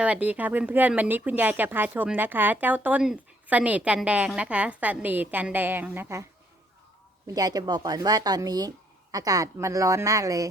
สวัสดีค่ะเพื่อนๆ วันนี้คุณยายจะพาชมนะคะ เจ้าต้นเสน่ห์จันแดงนะคะเสน่ห์จันแดงนะคะ คุณยายจะบอกก่อนว่าตอนนี้อากาศมันร้อนมากเลย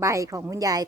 ใบของคุณยาย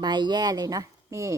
ใบแย่เลยเนาะนี่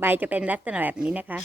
ใบจะเป็นลักษณะแบบนี้นะคะ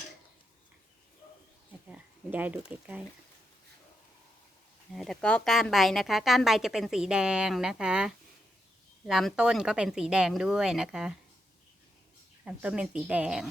นะคะคุณยายดูใกล้ๆแล้วก็ก้านใบนะคะ ก้านใบจะเป็นสีแดงนะคะลำต้นก็เป็นสีแดงด้วยนะคะ ลำต้นเป็นสีแดง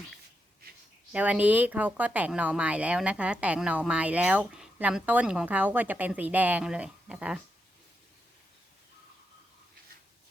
แล้ววันนี้เขาก็แต่งหน่อไม้แล้วนะคะ แต่งหน่อไม้แล้วลำต้นของเขาก็จะเป็นสีแดงเลยนะคะ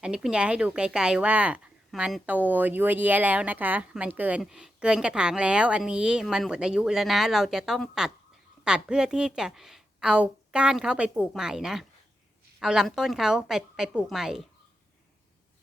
อันนี้คุณยายให้ดูไกลๆว่ามันโตยัวเยียแล้วนะคะ มันเกินเกินกระถางแล้ว อันนี้มันหมดอายุแล้วนะ เราจะต้องตัดตัดเพื่อที่จะเอาก้านเขาไปปลูกใหม่นะ เอาลำต้นเขาไปไปปลูกใหม่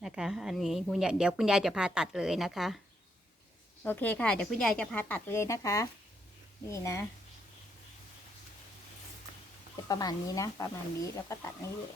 นะคะ อันนี้คุณยายเดี๋ยวคุณยายจะพาตัดเลยนะคะ โอเคค่ะ เดี๋ยวคุณยายจะพาตัดเลยนะคะ นี่นะจะประมาณนี้นะ ประมาณนี้แล้วก็ตัดนี้เลย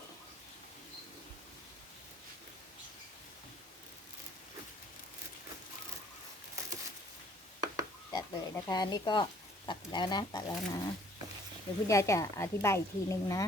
ตัดเลยนะคะ นี่ก็ตัดแล้วนะ ตัดแล้วนะ เดี๋ยวคุณยายจะอธิบายอีกทีหนึ่งนะ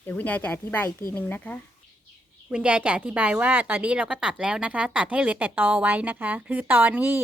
เดี๋ยวคุณยายจะอธิบายอีกทีหนึ่งนะคะ คุณยายจะอธิบายว่าตอนนี้เราก็ตัดแล้วนะคะ ตัดให้เหลือแต่ตอไว้นะคะ คือตอนที่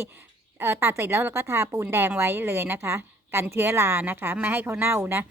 ตัดเสร็จแล้วเราก็ทาปูนแดงไว้เลยนะคะ กันเชื้อรานะคะ ไม่ให้เขาเน่านะ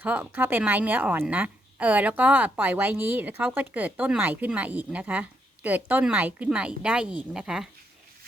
เขาเข้าเป็นไม้เนื้ออ่อนนะเออแล้วก็ปล่อยไว้นี้เขาก็เกิดต้นใหม่ขึ้นมาอีกนะคะ เกิดต้นใหม่ขึ้นมาอีกได้อีกนะคะ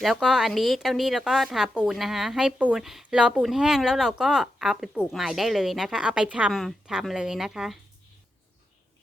แล้วก็อันนี้เจ้านี้เราก็ทาปูนนะคะ ให้ปูนรอปูนแห้งแล้วเราก็เอาไปปลูกใหม่ได้เลยนะคะ เอาไปชำชำเลยนะคะ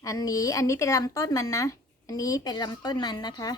อันนี้อันนี้เป็นลำต้นมันนะ อันนี้เป็นลำต้นมันนะคะ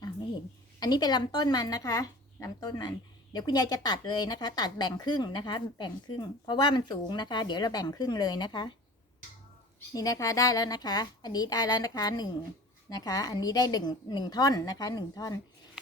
อ่าไม่เห็น อันนี้เป็นลำต้นมันนะคะลำต้นมัน เดี๋ยวคุณยายจะตัดเลยนะคะ ตัดแบ่งครึ่งนะคะ แบ่งครึ่ง เพราะว่ามันสูงนะคะ เดี๋ยวเราแบ่งครึ่งเลยนะคะ นี่นะคะได้แล้วนะคะ อันนี้ได้แล้วนะคะหนึ่งนะคะ อันนี้ได้หนึ่งหนึ่งท่อนนะคะหนึ่งท่อน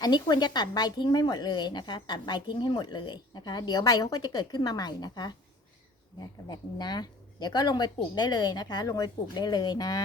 อันนี้ควรจะตัดใบทิ้งไม่หมดเลยนะคะ ตัดใบทิ้งให้หมดเลยนะคะ เดี๋ยวใบเขาก็จะเกิดขึ้นมาใหม่นะคะนะคะแบบนี้นะ เดี๋ยวก็ลงไปปลูกได้เลยนะคะ ลงไปปลูกได้เลยนะ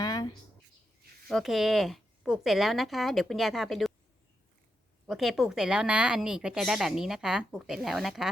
โอเค ปลูกเสร็จแล้วนะคะ เดี๋ยวคุณยายพาไปดู โอเค ปลูกเสร็จแล้วนะ อันนี้ก็จะได้แบบนี้นะคะ ปลูกเสร็จแล้วนะคะ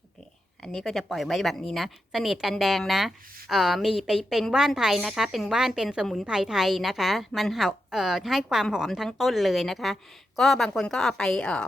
โอเคอันนี้ก็จะปล่อยไว้แบบนี้นะสนิทจันแดงนะเอ่อมีไปเป็นว่านไทยนะคะ เป็นว่านเป็นสมุนไพรไทยนะคะ มันเห่าเอ่อให้ความหอมทั้งต้นเลยนะคะ ก็บางคนก็เอาไปเอ่อ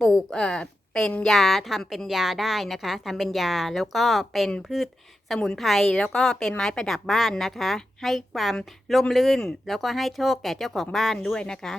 ปลูกเอ่อ เป็นยาทำเป็นยาได้นะคะทำเป็นยาแล้วก็เป็นพืชสมุนไพรแล้วก็เป็นไม้ประดับบ้านนะคะ ให้ความร่มรื่น แล้วก็ให้โชคแก่เจ้าของบ้านด้วยนะคะ